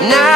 tonight.